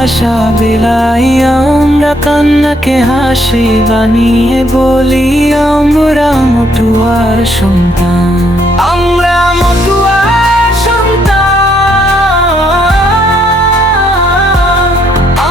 আশা বেলাই আমরা কান্নাকে হাসি বানিয়ে বলি আমরা মটুয়ার সন্তান। আমরা মটুয়ার সন্তান।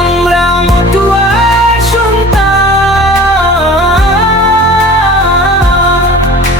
আমরা মটুয়ার সন্তান।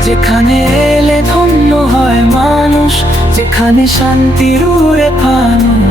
যেখানে এলে ধন্য হয় মানুষ যেখানে শান্তির উড়ে ফানুষ।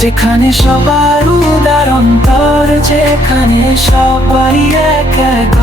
যেখানে সবার উদার অন্তর, যেখানে সবাই এক এক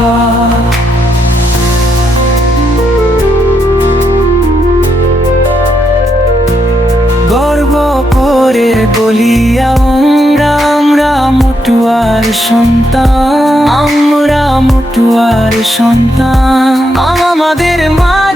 গর্ব করে বলি আমরা আমরা মুটুয়ার সন্তান, আমরা মুটুয়ার সন্তান। আমাদের মাঝে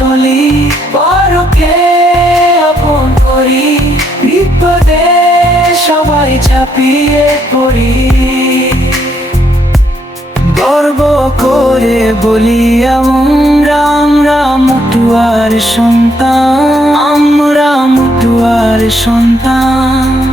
চলি বড়কে আপন করি, বিপদে সবাই ঝাঁপিয়ে পড়ি। গর্ব করে বলি আমরা আমরা মুটুয়ার সন্তান, আমরা মুটুয়ার সন্তান।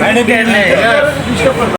ಬೆಳಗ್ಗೆ